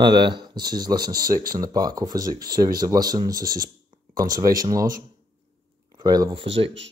Hi there, this is lesson 6 in the particle physics series of lessons. This is conservation laws for A-level physics.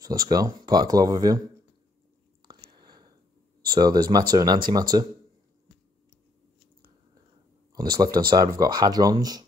So let's go, particle overview. So there's matter and antimatter. On this left hand side we've got hadrons.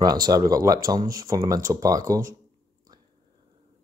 Right hand side we've got leptons, fundamental particles.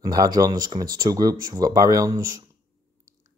And the hadrons come into two groups. We've got baryons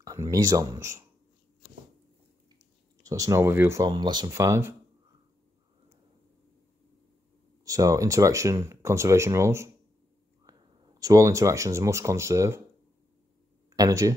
and mesons. That's an overview from lesson five. So interaction conservation rules. So all interactions must conserve energy,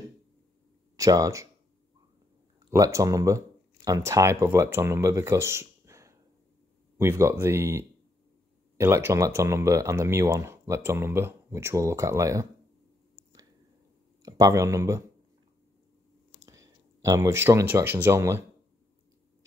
charge, lepton number, and type of lepton number because we've got the electron lepton number and the muon lepton number, which we'll look at later. Baryon number. And with strong interactions only,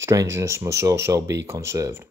Strangeness must also be conserved.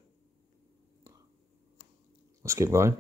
Let's keep going.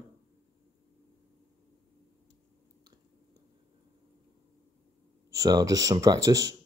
So just some practice.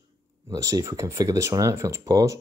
Let's see if we can figure this one out. If you want to pause.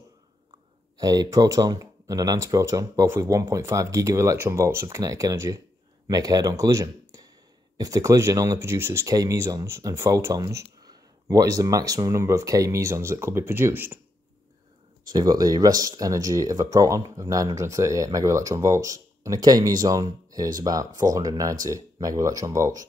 A proton and an antiproton, both with 1.5 gigaelectron volts of kinetic energy, make a head-on collision. If the collision only produces k mesons and photons, what is the maximum number of k mesons that could be produced? So you've got the rest energy of a proton of 938 megaelectron volts, and a K meson is about 490 megaelectron volts. So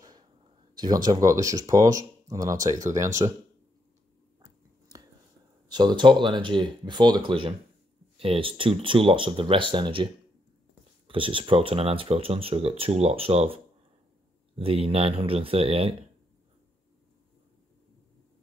if you want to have a go at this, just pause, and then I'll take you through the answer. So the total energy before the collision is two, two lots of the rest energy, because it's a proton and antiproton, so we've got two lots of the 938.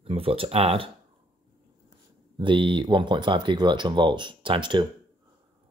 Then we've got to add the 1.5 gigaelectron volts times 2.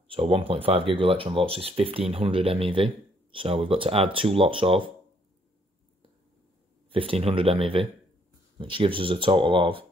So 1.5 gigaelectron volts is 1500 MeV. So we've got to add two lots of 1500 MeV, which gives us a total of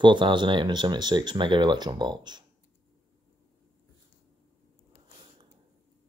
Four thousand eight hundred seventy-six mega electron volts.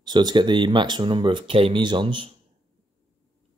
So to get the maximum number of K mesons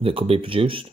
that could be produced,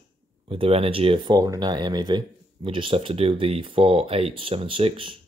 with their energy of 490 MeV. We just have to do the 4876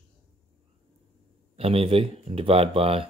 MeV and divide by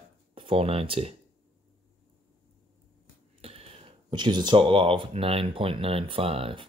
490, which gives a total of 9.95.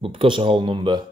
But because a whole number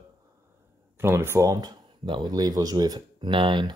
can only be formed, that would leave us with 9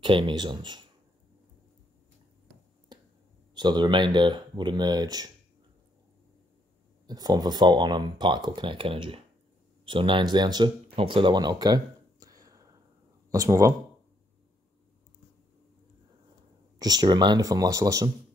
K mesons. So the remainder would emerge form of a photon and um, particle kinetic energy. So nine's the answer. Hopefully that went okay. Let's move on. Just a reminder from last lesson.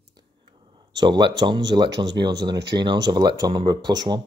So leptons, electrons, muons and the neutrinos have a lepton number of plus one.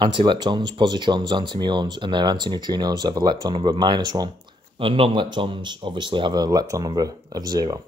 Antileptons, positrons, antimuons and their antineutrinos have a lepton number of minus one. And non-leptons obviously have a lepton number of zero.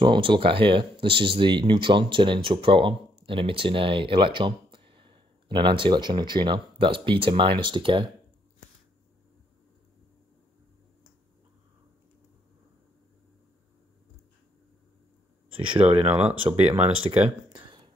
So what I want to look at here, this is the neutron turning into a proton and emitting a electron and an anti-electron neutrino. That's beta minus decay. So you should already know that. So beta minus decay.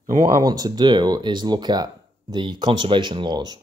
And what I want to do is look at the conservation laws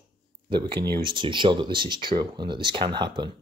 that we can use to show that this is true and that this can happen.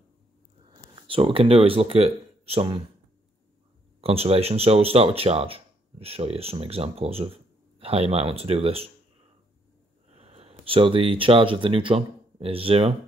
So what we can do is look at some conservation. So we'll start with charge. I'll show you some examples of how you might want to do this. So the charge of the neutron is zero.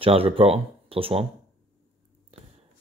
Charge of a proton, plus one.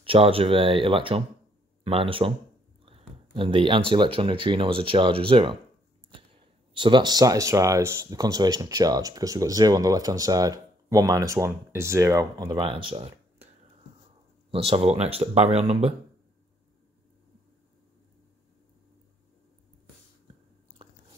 Charge of a electron, minus one. And the anti-electron neutrino has a charge of zero. So that satisfies the conservation of charge because we've got zero on the left-hand side, one minus one is zero on the right-hand side. Let's have a look next at baryon number.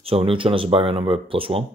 So neutron has a baryon number plus 1.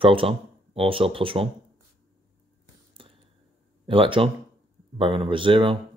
Proton, also plus 1. Electron, baryon number 0.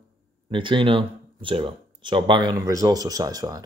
Neutrino, 0. So baryon number is also satisfied.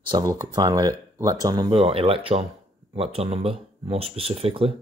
Let's have a look at finally at lepton number or electron lepton number more specifically.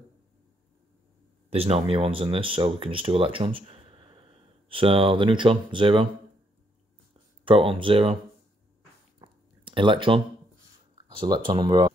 There's no muons in this, so we can just do electrons. So the neutron, 0. Proton, 0 electron has a lepton number of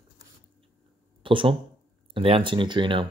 plus 1 and the antineutrino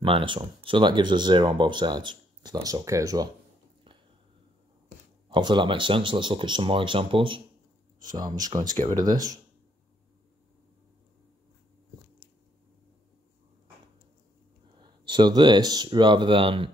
minus 1. So that gives us 0 on both sides. So that's okay as well. Hopefully that makes sense. Let's look at some more examples. So I'm just going to get rid of this. So this, rather than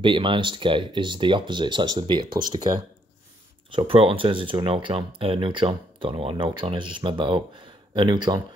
beta minus decay, is the opposite. It's actually beta plus decay. So proton turns into a neutron, a neutron, don't know what a neutron is, just made that up. A neutron,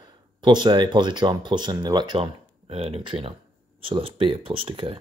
plus a positron, plus an electron, a neutrino. So that's beta plus decay.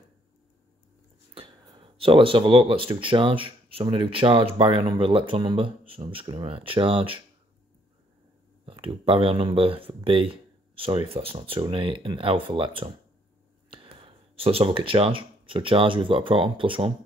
So let's have a look, let's do charge. So I'm going to do charge, baryon number, lepton number. So I'm just going to write charge. I'll do baryon number for B. Sorry if that's not too neat. And L for lepton. So let's have a look at charge. So charge, we've got a proton, plus one.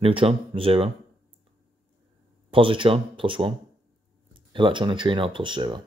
Neutron, zero. Positron, plus one. Electron neutrino, plus zero.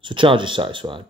So charge is satisfied.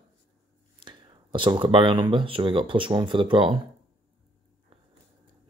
Let's have a look at baryon number. So we've got plus one for the proton.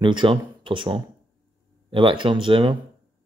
Neutron, plus 1. Electron, 0.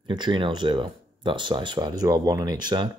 Neutrino, 0. That's satisfied as well, 1 on each side.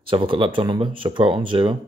Let's have a look at lepton number. So proton, 0.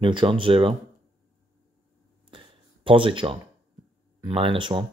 Neutron, 0. Positron, minus 1.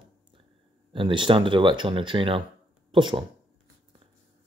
And the standard electron neutrino, plus 1.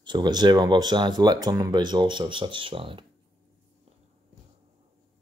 So we've got 0 on both sides. The lepton number is also satisfied.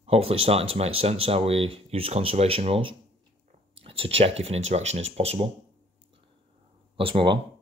Hopefully it's starting to make sense how we use conservation rules to check if an interaction is possible. Let's move on.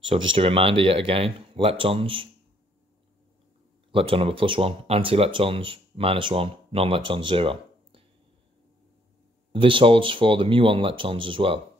So just a reminder yet again, leptons, lepton number plus one, anti-leptons minus one, non-leptons zero. This holds for the muon leptons as well,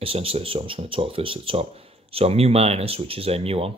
essentially, so I'm just going to talk through this at the top. So mu minus, which is a muon,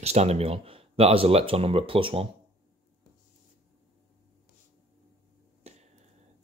a standard muon, that has a lepton number of plus one.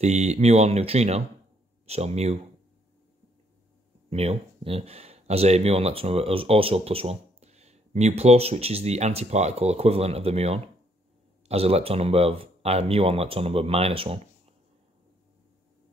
The muon neutrino, so mu, mu, yeah, as a muon lepton is also plus one. Mu plus, which is the antiparticle equivalent of the muon, has a lepton number of a muon lepton number of minus one.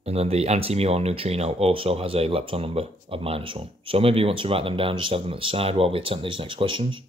And then the anti-muon neutrino also has a lepton number of minus one. So maybe you want to write them down, just have them at the side while we attempt these next questions.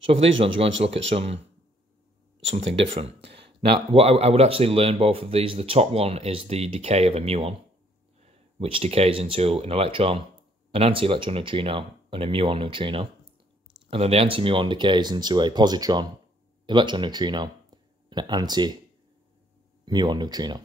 So for these ones, we're going to look at some something different. Now, what I, I, would actually learn both of these. The top one is the decay of a muon, which decays into an electron, an anti-electron neutrino, and a muon neutrino. And then the anti-muon decays into a positron, electron neutrino, and an anti-muon neutrino.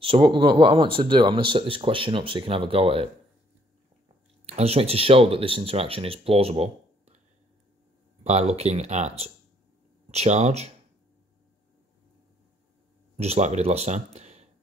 So what, going, what I want to do, I'm going to set this question up so you can have a go at it. I just want to show that this interaction is plausible by looking at charge, just like we did last time.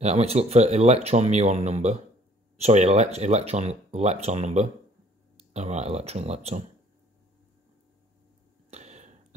I'm going to look for electron muon number, sorry, elect electron lepton number. All right, electron lepton.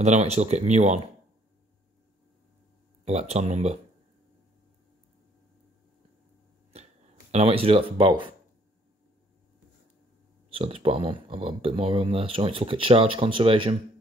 And then I want you to look at muon lepton number. And I want you to do that for both. So this bottom one, I've got a bit more room there. So I want you to look at charge conservation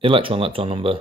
electron lepton number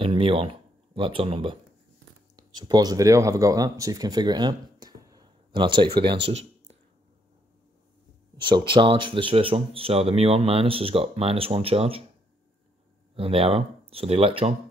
and muon lepton number. So pause the video, have a go at that, see if you can figure it out. Then I'll take you through the answers. So charge for this first one. So the muon minus has got minus one charge. And the arrow. So the electron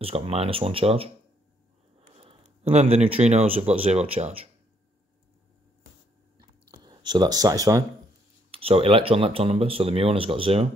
has got minus one charge. And then the neutrinos have got zero charge. So that's satisfied. So electron lepton number, so the muon has got zero.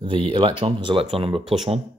The electron has electron number plus 1.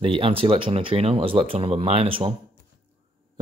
The anti-electron neutrino has lepton number minus 1.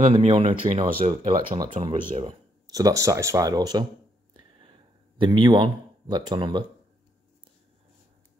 And then the muon neutrino has an electron lepton number of 0. So that's satisfied also. The muon lepton number.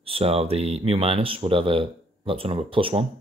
So the mu minus would have a lepton number plus 1.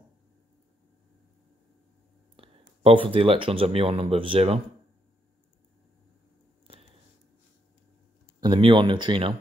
Both of the electrons have muon number of 0. And the muon neutrino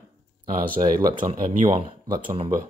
has a lepton, a muon lepton number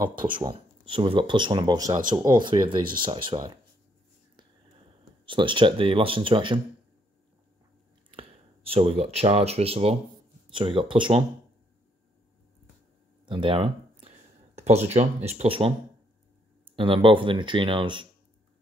of plus one. So we've got plus one on both sides. So all three of these are satisfied. So let's check the last interaction. So we've got charge first of all. So we've got plus one, and the arrow. The positron is plus one, and then both of the neutrinos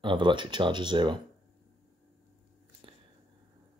have electric charge of zero.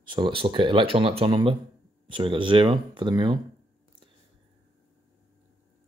So let's look at electron-lepton number. So we've got zero for the muon.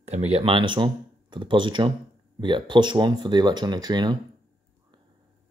Then we get minus one for the positron. We get plus one for the electron neutrino.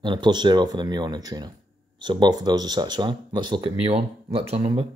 And a plus zero for the muon neutrino. So both of those are satisfied. Let's look at muon lepton number.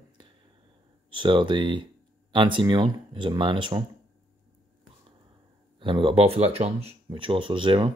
So the anti-muon is a minus one. And then we've got both electrons, which are also zero.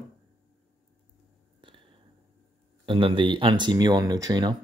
And then the anti-muon neutrino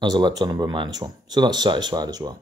has a lepton number of minus one. So that's satisfied as well.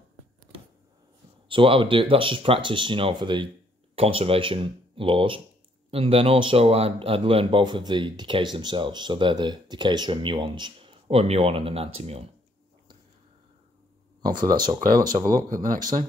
So what I would do, that's just practice, you know, for the conservation laws. And then also I'd, I'd learn both of the decays themselves. So they're the decays for muons, or a muon and an anti-muon. Hopefully that's okay. Let's have a look at the next thing.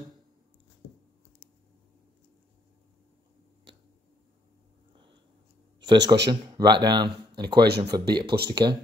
First question, write down an equation for beta plus decay.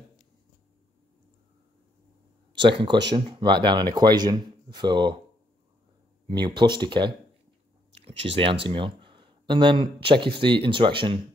Second question, write down an equation for mu plus decay, which is the anti-muon. And then check if the interaction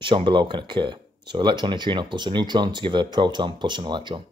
shown below can occur. So electron neutrino plus a neutron to give a proton plus an electron.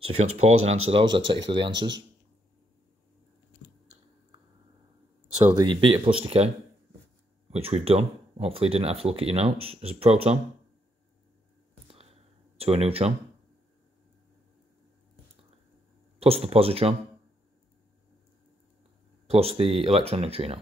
So if you want to pause and answer those, I'll take you through the answers. So the beta plus decay, which we've done, hopefully you didn't have to look at your notes, is a proton to a neutron plus the positron plus the electron neutrino.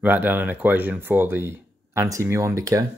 Write down an equation for the anti-muon decay,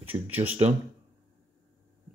which we've just done.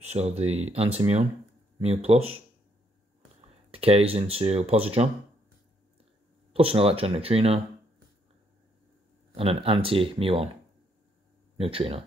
So the anti-muon, mu plus, decays into a positron, plus an electron neutrino, and an anti-muon neutrino.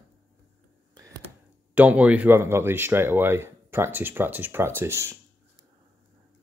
Don't worry if you haven't got these straight away. Practice, practice, practice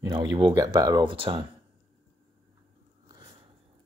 you know, you will get better over time.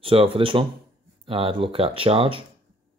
So for this one, I'd look at charge.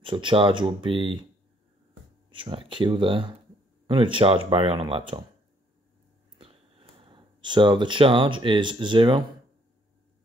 So charge would be, just write Q there. I'm going to charge baryon and lepton. So the charge is 0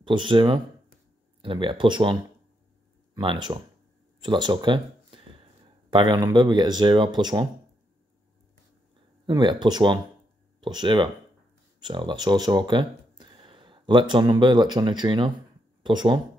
plus 0, and then we get plus 1 minus 1. So that's okay. Baryon number, we get a 0 plus 1. Then we get a plus 1 plus 0. So that's also okay. Lepton number, electron neutrino, plus 1.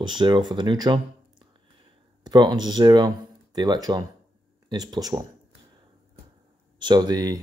Plus 0 for the neutron. The protons are 0, the electron is plus 1. So the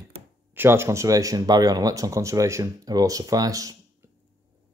charge conservation, baryon electron conservation are all suffice.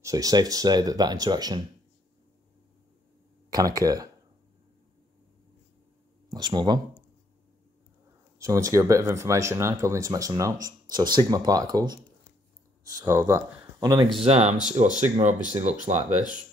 So it's safe to say that that interaction can occur. Let's move on. So I'm going to give a bit of information now, probably need to make some notes. So sigma particles. So that on an exam, well, sigma obviously looks like this,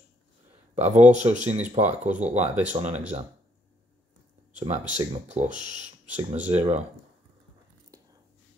but I've also seen these particles look like this on an exam. So it might be sigma plus, sigma zero.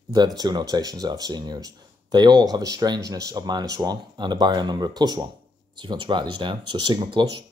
They're the two notations that I've seen used. They all have a strangeness of minus one and a baryon number of plus one. So if you want to write these down, so sigma plus,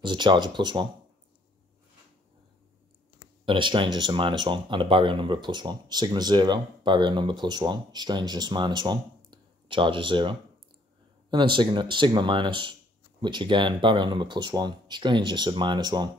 there's a charge of plus one then a strangeness of minus 1 and a baryon number of plus 1. Sigma 0, baryon number plus 1, strangeness minus 1, charge is 0. And then sigma, sigma minus, which again, baryon number plus 1, strangeness of minus 1,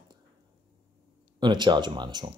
and a charge of minus 1.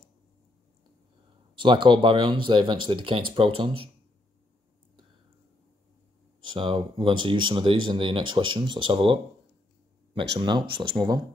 So like all baryons, they eventually decay into protons. So we're going to use some of these in the next questions. Let's have a look. Make some notes. Let's move on.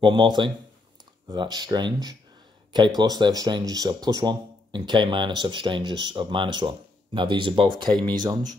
One more thing, that's strange. K plus, they have strangeness of plus 1, and K minus have strangeness of minus 1. Now these are both K mesons,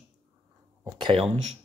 or kaons.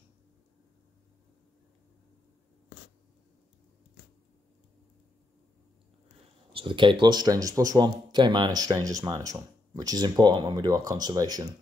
So the K plus, strangeness plus 1, K minus, strangeness minus 1, which is important when we do our conservation,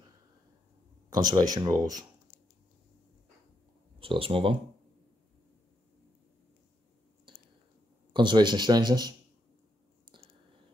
conservation rules. So let's move on. Conservation strangeness.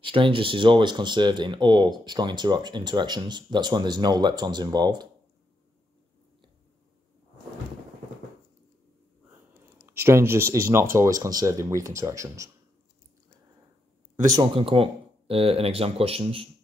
Strangeness is always conserved in all strong inter interactions. That's when there's no leptons involved. Strangeness is not always conserved in weak interactions. This one can come up uh, in exam questions.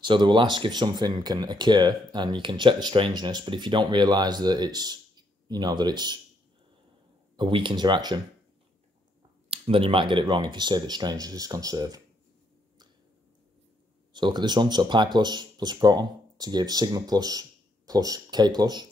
So they will ask if something can occur and you can check the strangeness, but if you don't realise that it's, you know, that it's a weak interaction, then you might get it wrong if you say that strangeness is conserved. So look at this one. So pi plus plus a proton to give sigma plus plus k plus.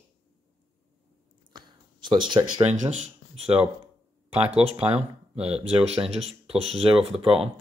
So let's check strangeness. So pi plus, pion, uh, zero strangeness, plus zero for the proton.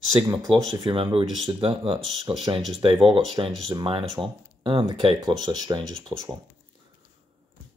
Sigma plus, if you remember, we just did that. That's got strangeness. They've all got strangeness in minus one. And the K plus has strangeness plus one.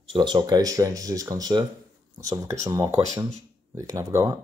So that's okay. Strangeness is conserved. Let's have a look at some more questions that you can have a go at.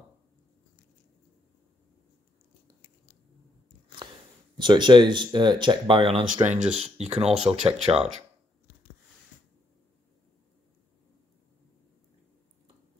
So it says uh, check baryon and strangeness. You can also check charge.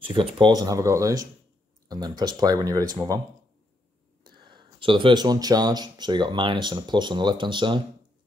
So if you want to pause and have a go at those, and then press play when you're ready to move on. So the first one, charge. So you've got a minus and a plus on the left hand side.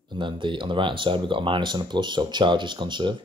And then the on the right hand side, we've got a minus and a plus, so charge is conserved.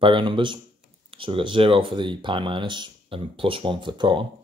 Baryon numbers. So we've got zero for the pi minus and plus one for the proton.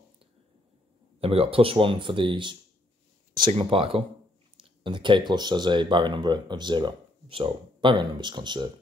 Then we've got plus one for the sigma particle. And the K plus has a baryon number of zero. So baryon numbers conserved.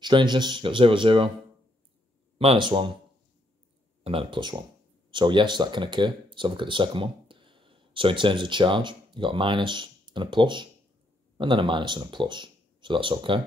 Strangeness, got zero, zero, minus one, and then a plus one. So yes, that can occur. Let's have a look at the second one. So in terms of charge, you've got a minus and a plus, and then a minus and a plus. So that's okay.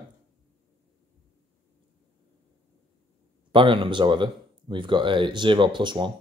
Baryon numbers, however, we've got a 0 plus 1,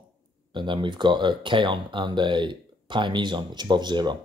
and then we've got a kaon and a pi meson, which are both 0.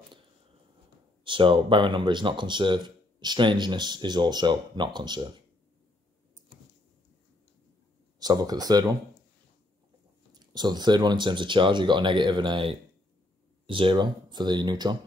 So baryon number is not conserved. Strangeness is also not conserved. Let's have a look at the third one. So the third one in terms of charge, we've got a negative and a zero for the neutron,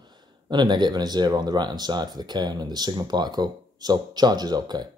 and a negative and a zero on the right hand side for the kaon and the sigma particle. So charge is okay.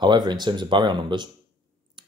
However, in terms of baryon numbers,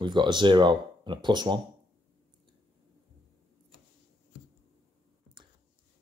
we've got a zero and a plus one,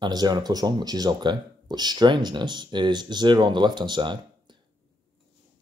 and a zero and a plus one, which is okay. But strangeness is zero on the left hand side,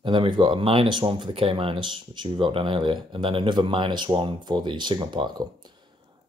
and then we've got a minus one for the K minus, which we wrote down earlier, and then another minus one for the sigma particle.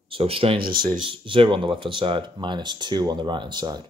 So strangeness is 0 on the left hand side, minus 2 on the right hand side.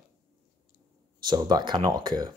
So that cannot occur.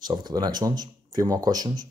So look at the next ones. A few more questions.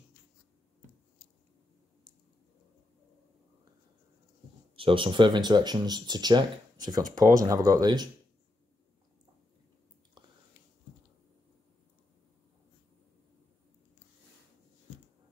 So some further interactions to check. So if you want to pause and have a go at these.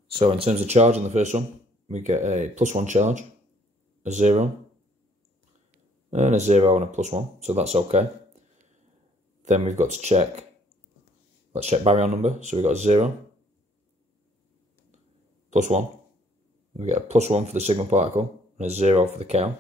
So in terms of charge on the first one, we get a plus one charge, a zero, and a 0 and a plus 1, so that's okay. Then we've got to check, let's check baryon number, so we've got a 0, plus 1, we get a plus 1 for the sigma particle, and a 0 for the kaon.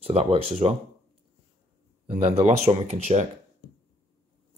So that works as well. And then the last one we can check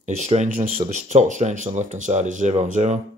is strangeness, so the total strangeness on the left hand side is 0 and 0.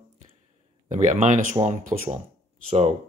Then we get a minus 1 plus 1. So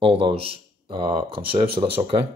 all those are conserved, so that's okay.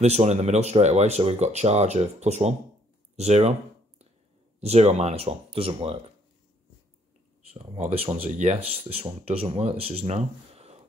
This one in the middle straight away, so we've got charge of plus one, zero, zero minus one, doesn't work. So while this one's a yes, this one doesn't work, this is no.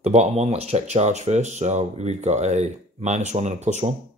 The bottom one, let's check charge first. So we've got a minus one and a plus one.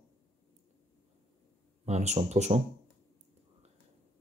Minus one, plus one.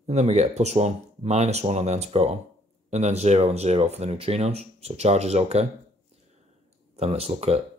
And then we get a plus one, minus one on the antiproton. And then zero and zero for the neutrinos. So charge is okay. Then let's look at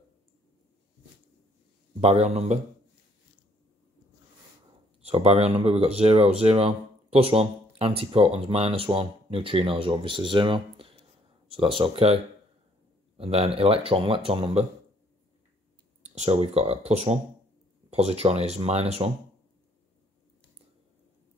baryon number. So baryon number, we've got 0, 0, plus 1, antiprotons minus 1, neutrinos obviously 0. So that's okay. And then electron lepton number. So we've got a plus 1, positron is minus 1.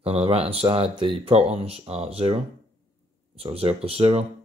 Then on the right hand side, the protons are 0. So 0 plus 0.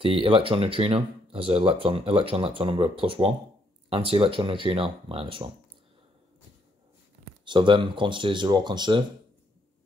The electron neutrino has a electron electron lepton number of plus 1. Anti-electron neutrino minus 1. So them quantities are all conserved.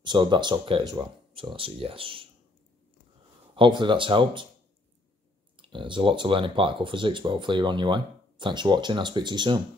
So that's okay as well. So that's a yes. Hopefully that's helped. There's a lot to learn in particle physics, but hopefully you're on your way. Thanks for watching. I'll speak to you soon.